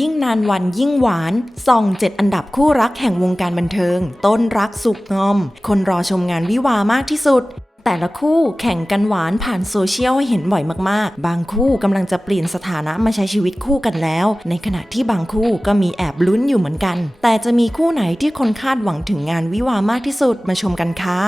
ยิ่งนานวันยิ่งหวานส่องเจ็ดอันดับคู่รักแห่งวงการบันเทิง ต้นรักสุกงอม คนรอชมงานวิวามากที่สุด แต่ละคู่แข่งกันหวานผ่านโซเชียลให้เห็นบ่อยมากๆ บางคู่กำลังจะเปลี่ยนสถานะมาใช้ชีวิตคู่กันแล้ว ในขณะที่บางคู่ก็มีแอบลุ้นอยู่เหมือนกัน แต่จะมีคู่ไหนที่คนคาดหวังถึงงานวิวามากที่สุดมาชมกันค่ะ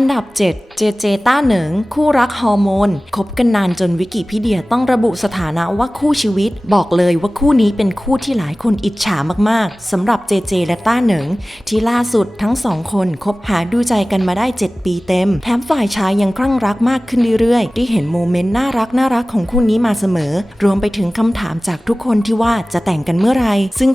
อันดับ 7 เจเจต้าเหนิง คู่รักฮอร์โมนคบกันนานจนวิกิพีเดียต้องระบุสถานะว่าคู่ชีวิต บอกเลยว่าคู่นี้เป็นคู่ที่หลายคนอิจฉามากๆสำหรับเจเจและต้าเหนิง ที่ล่าสุดทั้งสองคนคบหาดูใจกันมาได้ 7 ปีเต็ม แถมฝ่ายชายยังคลั่งรักมากขึ้นเรื่อยๆ ได้เห็นโมเมนต์น่ารักน่ารักของคู่นี้มาเสมอ รวมไปถึงคำถามจากทุกคนที่ว่าจะแต่งกันเมื่อไรซึ่ง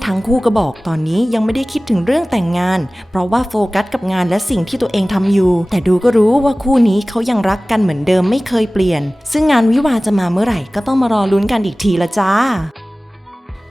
ทั้งคู่ก็บอกตอนนี้ยังไม่ได้คิดถึงเรื่องแต่งงาน เพราะว่าโฟกัสกับงานและสิ่งที่ตัวเองทำอยู่ แต่ดูก็รู้ว่าคู่นี้เขายังรักกันเหมือนเดิมไม่เคยเปลี่ยน ซึ่งงานวิวาจะมาเมื่อไหร่ก็ต้องมารอลุ้นกันอีกทีละจ้า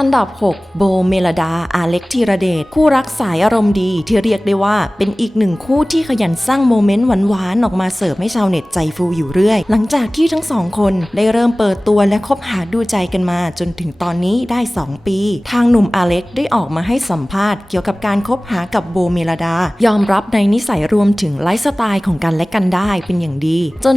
อันดับ 6 โบเมลดาอาเล็กธีรเดชคู่รักสายอารมณ์ดีที่เรียกได้ว่าเป็นอีกหนึ่งคู่ที่ขยันสร้างโมเมนต์หวานๆออกมาเสิร์ฟให้ชาวเน็ตใจฟูอยู่เรื่อย หลังจากที่ทั้งสองคนได้เริ่มเปิดตัวและคบหาดูใจกันมา จนถึงตอนนี้ได้ 2 ปี ทางหนุ่มอาเล็กได้ออกมาให้สัมภาษณ์เกี่ยวกับการคบหากับโบเมลดา ยอมรับในนิสัยรวมถึงไลฟ์สไตล์ของกันและกันได้เป็นอย่างดี จน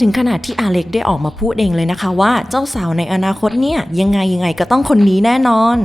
ถึงขนาดที่อาเล็กได้ออกมาพูดเองเลยนะคะว่าเจ้าสาวในอนาคตเนี่ยยังไงยังไงก็ต้องคนนี้แน่นอน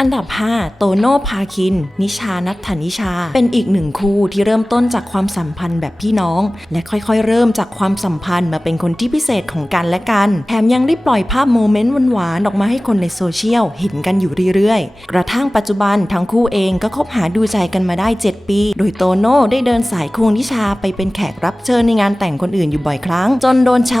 อันดับ 5 โตโน่พาคิน นิชานัทธนิชา เป็นอีกหนึ่งคู่ที่เริ่มต้นจากความสัมพันธ์แบบพี่น้อง และค่อยๆ เริ่มจากความสัมพันธ์มาเป็นคนที่พิเศษของกันและกัน แถมยังได้ปล่อยภาพโมเมนต์หวานๆออกมาให้คนในโซเชียลเห็นกันอยู่เรื่อยๆ กระทั่งปัจจุบันทั้งคู่เองก็คบหาดูใจกันมาได้ 7 ปี โดยโตโน่ได้เดินสายควงนิชาไปเป็นแขกรับเชิญในงานแต่งคนอื่นอยู่บ่อยครั้ง จนโดนชา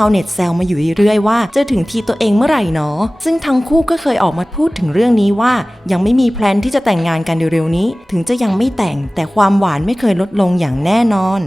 วเน็ตแซวมาอยู่เรื่อยๆว่าจะถึงทีตัวเองเมื่อไหร่หนอซึ่งทั้งคู่ก็เคยออกมาพูดถึงเรื่องนี้ว่ายังไม่มีแพลนที่จะแต่งงานกันเร็วๆนี้ ถึงจะยังไม่แต่งแต่ความหวานไม่เคยลดลงอย่างแน่นอน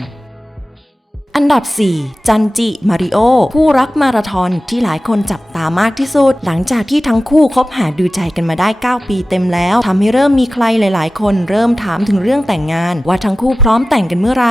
อันดับ 4 จันจิ มาริโอคู่รักมาราธอนที่หลายคนจับตามากที่สุด หลังจากที่ทั้งคู่คบหาดูใจกันมาได้ 9 ปีเต็มแล้วทำให้เริ่มมีใครหลาย ๆ คนเริ่มถามถึงเรื่องแต่งงาน ว่าทั้งคู่พร้อมแต่งกันเมื่อไหร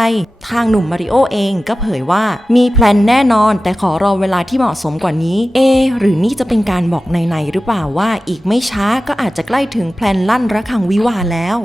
ทางหนุ่มมาริโอเองก็เผยว่ามีแพลนแน่นอน แต่ขอรอเวลาที่เหมาะสมกว่านี้ เอ หรือนี่จะเป็นการบอกในๆหรือเปล่าว่าอีกไม่ช้าก็อาจจะใกล้ถึงแพลนลั่นระฆังวิวาแล้ว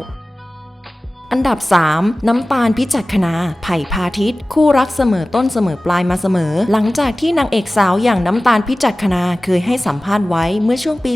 อันดับ 3 น้ำตาลพิจักขณาไผ่พาทิต คู่รักเสมอต้นเสมอปลายมาเสมอ หลังจากที่นางเอกสาวอย่างน้ำตาลพิจักขณาเคยให้สัมภาษณ์ไว้เมื่อช่วงปี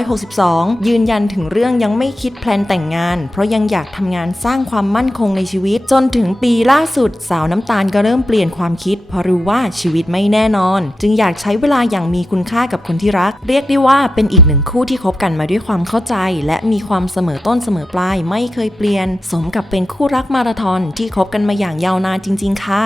2562 ยืนยันถึงเรื่องยังไม่คิดแพลนแต่งงาน เพราะยังอยากทำงานสร้างความมั่นคงในชีวิต จนถึงปีล่าสุดสาวน้ำตาลก็เริ่มเปลี่ยนความคิดเพราะรู้ว่าชีวิตไม่แน่นอน จึงอยากใช้เวลาอย่างมีคุณค่ากับคนที่รัก เรียกได้ว่าเป็นอีกหนึ่งคู่ที่คบกันมาด้วยความเข้าใจ และมีความเสมอต้นเสมอปลายไม่เคยเปลี่ยนสมกับเป็นคู่รักมาราธอนที่คบกันมาอย่างยาวนานจริง ๆ ค่ะ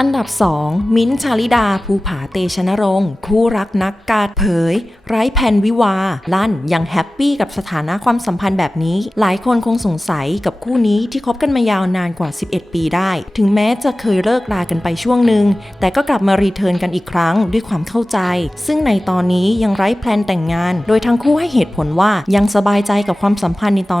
อันดับ 2 มิ้นชาลิดา ภูผาเตชนรงค์ คู่รักนักการเผย ไร้แผนวิวา ลั่นยังแฮปปี้กับสถานะความสัมพันธ์แบบนี้ หลายคนคงสงสัยกับคู่นี้ที่คบกันมายาวนานกว่า 11 ปีได้ ถึงแม้จะเคยเลิกรากันไปช่วงหนึ่ง แต่ก็กลับมารีเทิร์นกันอีกครั้งด้วยความเข้าใจ ซึ่งในตอนนี้ยังไร้แพลนแต่งงาน โดยทั้งคู่ให้เหตุผลว่ายังสบายใจกับความสัมพันธ์ในตอ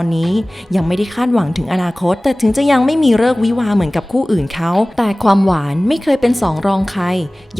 นนี้ ยังไม่ได้คาดหวังถึงอนาคต แต่ถึงจะยังไม่มีเลิกวิวาเหมือนกับคู่อื่นเขาแต่ความหวานไม่เคยเป็นสองรองใคร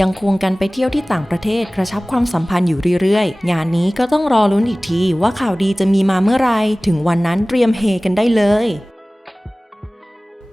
ยังควงกันไปเที่ยวที่ต่างประเทศกระชับความสัมพันธ์อยู่เรื่อยๆ งานนี้ก็ต้องรอลุ้นอีกทีว่าข่าวดีจะมีมาเมื่อไรถึงวันนั้นเตรียมเฮกันได้เลย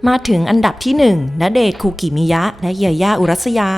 มาถึงอันดับที่1ณเดชน์คูกิมิยะ และเยย่าอุรัสยา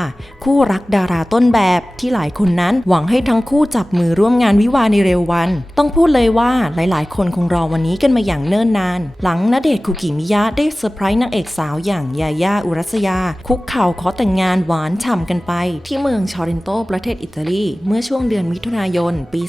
คู่รักดาราต้นแบบที่หลายคนนั้นหวังให้ทั้งคู่จับมือร่วมงานวิวาในเร็ววัน ต้องพูดเลยว่าหลายๆ คนคงรอวันนี้กันมาอย่างเนิ่นนาน หลังณเดชคูกิมิยะได้เซอร์ไพรส์นางเอกสาวอย่างเยย่าอุรัสยา คุกเข่าขอแต่งงานหวานฉ่ำกันไป ที่เมืองชอเรนโตประเทศอิตาลี เมื่อช่วงเดือนมิถุนายน ปี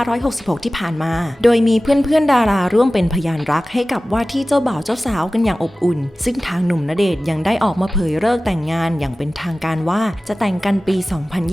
2566 ที่ผ่านมา โดยมีเพื่อนๆดาราร่วมเป็นพยานรักให้กับว่าที่เจ้าบ่าวเจ้าสาวกันอย่างอบอุ่นซึ่งทางหนุ่มณเดชน์ยังได้ออกมาเผยเลิกแต่งงานอย่างเป็นทางการว่าจะแต่งกันปี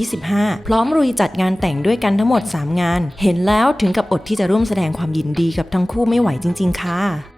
2025 พร้อมรุยจัดงานแต่งด้วยกันทั้งหมด 3 งาน เห็นแล้วถึงกับอดที่จะร่วมแสดงความยินดีกับทั้งคู่ไม่ไหวจริง ๆ ค่ะ